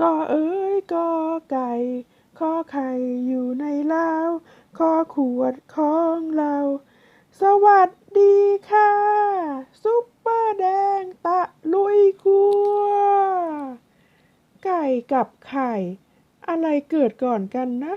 ก็เอ้ยก็ไก่ข้อไข่อยู่ในเล้าวขอขวดของเรา สวัสดีค่ะ ซุปเปอร์แดงตะลุยครัว ไก่กับไข่ อะไรเกิดก่อนกันนะ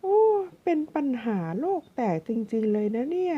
โอ้ เป็นปัญหาโลกแตกจริงๆเลยนะเนี่ย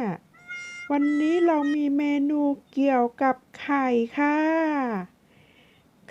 วันนี้เรามีเมนูเกี่ยวกับไข่ค่ะ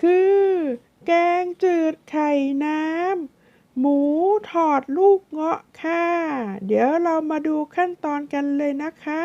คือ แกงจืดไข่น้ำ หมูถอดลูกเงาะค่ะ เดี๋ยวเรามาดูขั้นตอนกันเลยนะคะ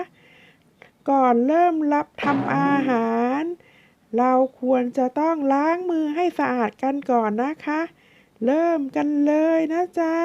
ก่อนเริ่มรับทำอาหาร เราควรจะต้องล้างมือให้สะอาดกันก่อนนะคะ เริ่มกันเลยนะจ๊ะ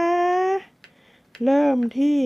เริ่มที่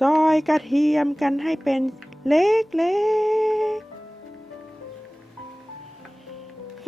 ซอยกระเทียมกันให้เป็นเล็ก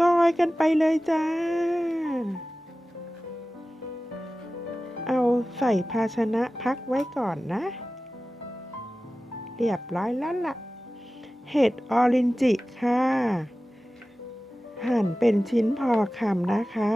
ซอยกันไปเลยจ้า เอาใส่ภาชนะพักไว้ก่อนนะ เรียบร้อยแล้วล่ะ เห็ดออรินจิค่ะ หั่นเป็นชิ้นพอคำนะคะ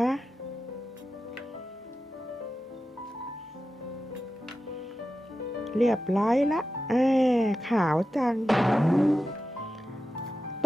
เรียบร้อยละแอขาวจัง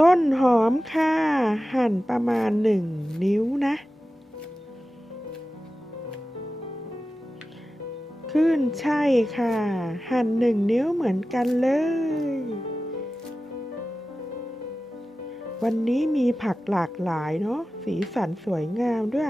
ต้นหอมค่ะ หั่นประมาณหนึ่งนิ้วนะ ขึ้นใช่ค่ะ หั่นหนึ่งนิ้วเหมือนกันเลย วันนี้มีผักหลากหลายเนาะสีสันสวยงามด้วย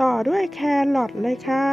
ต่อด้วยแครอทเลยค่ะ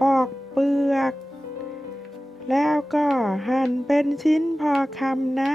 ปอกเปลือก แล้วก็หั่นเป็นชิ้นพอคำนะ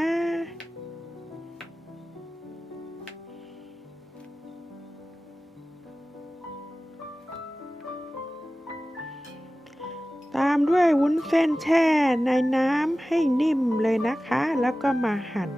เส้นแช่ในน้ำให้นิ่มเลยนะคะ แล้วก็มาหั่น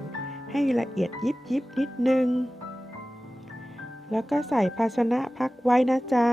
ให้ละเอียดยิบยิบนิดนึง แล้วก็ใส่ภาชนะพักไว้นะจ๊ะ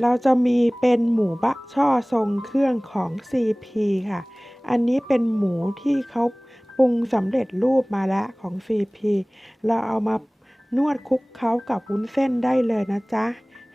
เราจะมีเป็นหมูบะช่อทรงเครื่องของ CP ค่ะ อันนี้เป็นหมูที่เขาปรุงสำเร็จรูปมาแล้วของ CP เราเอามานวดคลุกเคล้ากับวุ้นเส้นได้เลยนะจ๊ะ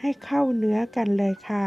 ให้เข้าเนื้อกันเลยค่ะ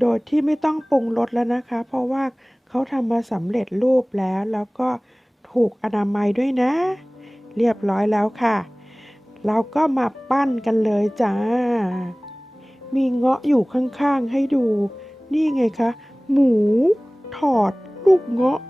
โดยที่ไม่ต้องปรุงรสแล้วนะคะ เพราะว่าเขาทำมาสำเร็จรูปแล้ว แล้วก็ถูกอนามัยด้วยนะ เรียบร้อยแล้วค่ะ เราก็มาปั้นกันเลยจ้า มีเงาะอยู่ข้างๆให้ดู นี่ไงคะ หมู ถอด ลูกเงาะ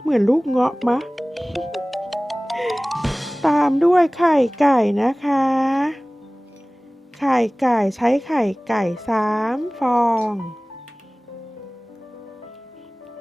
เหมือนลูกเงาะมะ ตามด้วยไข่ไก่นะคะ ไข่ไก่ใช้ไข่ไก่สามฟอง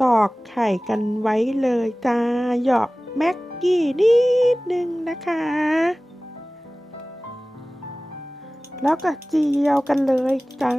ตอกไข่กันไว้เลยจ้าหยอกแม็กกี้นิดนึงนะคะ แล้วก็เจียวกันเลยจ้า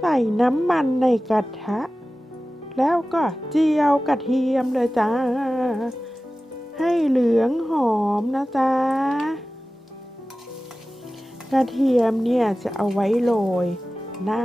ใส่น้ำมันในกระทะ แล้วก็เจียวกระเทียมเลยจ้า ให้เหลืองหอมนะจ๊ะ กระเทียมเนี่ยจะเอาไว้โรยหน้า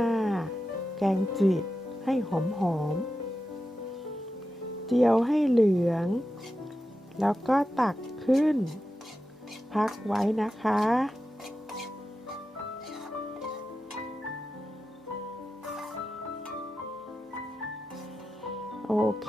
แกงจืดให้หอมหอม เจียวให้เหลือง แล้วก็ตักขึ้น พักไว้นะคะโอเค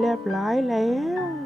เรียบร้อยแล้ว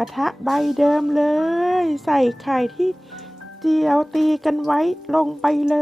ระทะใบเดิมเลย ใส่ไข่ที่เจียวตีกันไว้ลงไปเล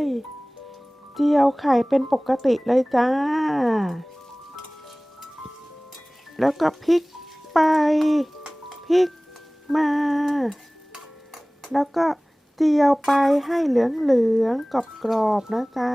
ย เจียวไข่เป็นปกติเลยจ้า แล้วก็พลิกไปพลิกมา แล้วก็เจียวไปให้เหลืองๆกรอบๆนะจ๊ะ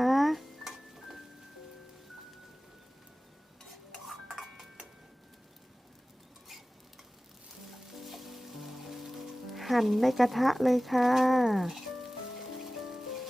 หั่นในกระทะเลยค่ะ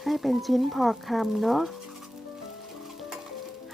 ให้เป็นชิ้นพอคำเนาะ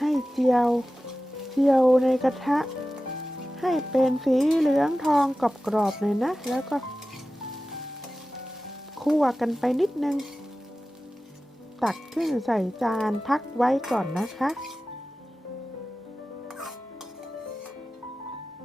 ให้เจียว เจียวในกระทะ ให้เป็นสีเหลืองทองกรอบๆหน่อยนะ แล้วก็คั่วกันไปนิดนึง ตักขึ้นใส่จานพักไว้ก่อนนะคะ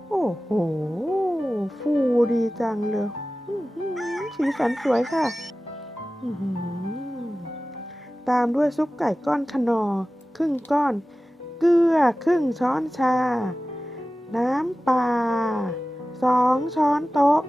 โอ้โห ฟูดีจังเลย สีสันสวยค่ะตามด้วยซุปไก่ก้อนขนอ ครึ่งก้อน เกลือครึ่งช้อนชา น้ำปลาสองช้อนโต๊ะ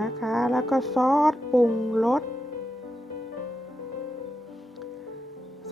นะคะ แล้วก็ซอสปรุงรส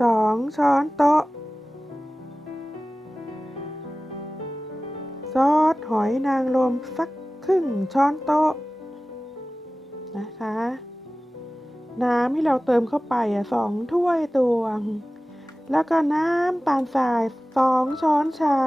สองช้อนโต๊ะ ซอสหอยนางรมสัก ครึ่งช้อนโต๊ะนะคะ น้ำที่เราเติมเข้าไปอะสองถ้วยตวง แล้วก็น้ำตาลทรายสองช้อนชา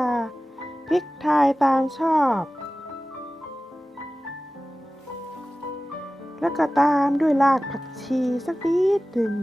พริกไทยตามชอบ แล้วก็ตามด้วยรากผักชีสักนิดหนึ่ง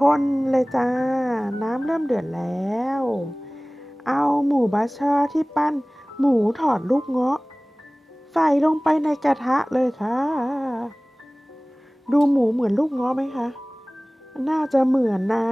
คนเลยจ้า น้ำเริ่มเดือดแล้ว เอาหมูบาชาที่ปั้นหมูถอดลูกเงาะ ใส่ลงไปในกระทะเลยค่ะ ดูหมูเหมือนลูกงาะไหมคะ น่าจะเหมือนนะ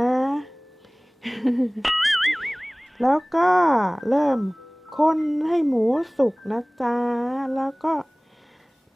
แล้วก็เริ่มคนให้หมูสุกนะจ๊ะ แล้วก็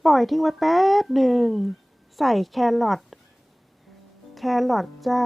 ปล่อยทิ้งไว้แป๊บหนึ่ง ใส่แครอท แครอทจะ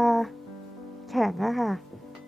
แข็งอะค่ะ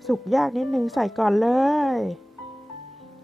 สุกยากนิดนึงใส่ก่อนเลย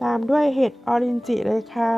ตามด้วยเห็ดออรินจิเลยค่ะ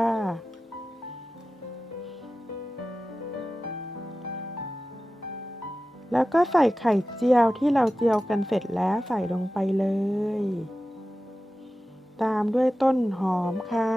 แล้วก็ใส่ไข่เจียวที่เราเจียวกันเสร็จแล้วใส่ลงไปเลย ตามด้วยต้นหอมค่ะ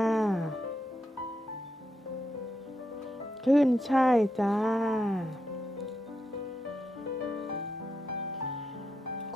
ขึ้นช่ายจ้า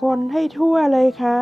คนให้ทั่วเลยค่ะ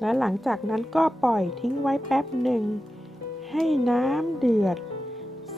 และหลังจากนั้นก็ปล่อยทิ้งไว้แป๊บหนึ่ง ให้น้ำเดือด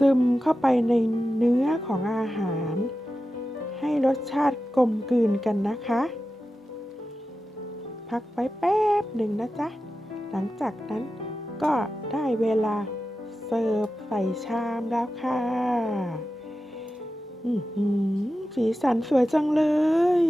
ซึมเข้าไปในเนื้อของอาหาร ให้รสชาติกลมกลืนกันนะคะ พักไว้แป๊บหนึ่งนะจ๊ะ หลังจากนั้นก็ได้เวลาเสิร์ฟใส่ชามแล้วค่ะหือสีสันสวยจังเลย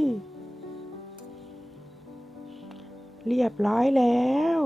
เรียบร้อยแล้ว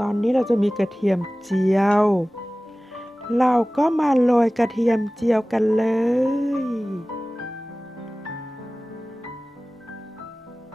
ตอนนี้เราจะมีกระเทียมเจียว เราก็มาโรยกระเทียมเจียวกันเลย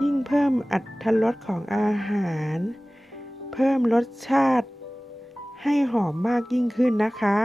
ยิ่งเพิ่มอัตรสของอาหาร เพิ่มรสชาติ ให้หอมมากยิ่งขึ้นนะคะ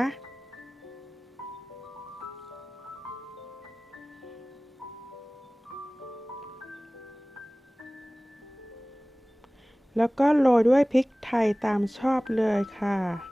แล้วก็โรยด้วยพริกไทยตามชอบเลยค่ะ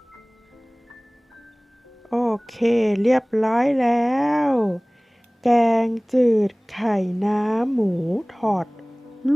เคเรียบร้อยแล้ว แกงจืดไข่น้ำหมูถอด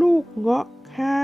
ลูกเงาะค่ะ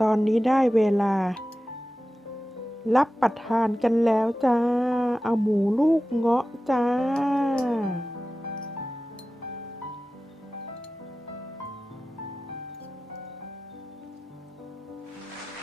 ตอนนี้ได้เวลา รับประทานกันแล้วจ้า เอาหมูลูกเงาะจ้า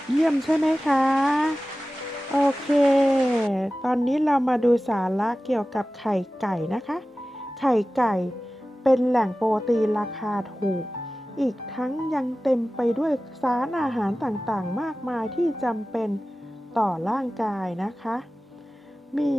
เยี่ยมใช่ไหมคะ โอเค ตอนนี้เรามาดูสาระเกี่ยวกับไข่ไก่นะคะ ไข่ไก่เป็นแหล่งโปรตีนราคาถูก อีกทั้งยังเต็มไปด้วยสารอาหารต่างๆ มากมายที่จำเป็นต่อร่างกายนะคะ มี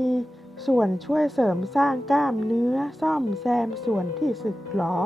ส่วนช่วยเสริมสร้างกล้ามเนื้อซ่อมแซมส่วนที่สึกหรอ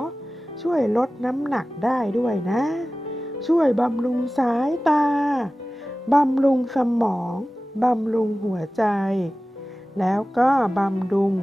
ช่วยลดน้ำหนักได้ด้วยนะ ช่วยบำรุงสายตา บำรุงสมอง บำรุงหัวใจ แล้วก็บำรุง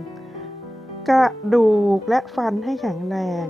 กระดูกและฟันให้แข็งแรง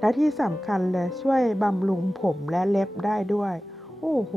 และที่สำคัญเลยช่วยบำรุงผมและเล็บได้ด้วย โอ้โห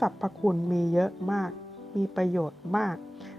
สรรพคุณมีเยอะมาก มีประโยชน์มาก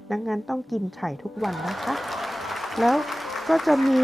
ดังนั้นต้องกินไข่ทุกวันนะคะ แล้วก็จะมี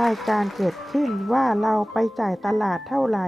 รายการเกิดขึ้นว่าเราไปจ่ายตลาดเท่าไหร่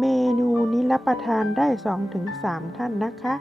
เมนูนี้รับประทานได้ 2-3 ท่านนะคะ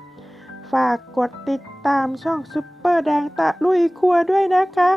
ฝากกดติดตามช่องซุปเปอร์แดงตะลุยครัวด้วยนะคะ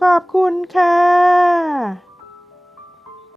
ขอบคุณค่ะ